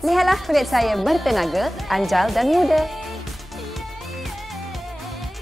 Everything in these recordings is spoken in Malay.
Lihatlah kulit saya bertenaga, anjal dan muda.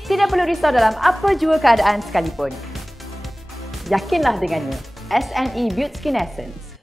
Tidak perlu risau dalam apa jua keadaan sekalipun. Yakinlah dengannya. SNE Beauty Skin Essence.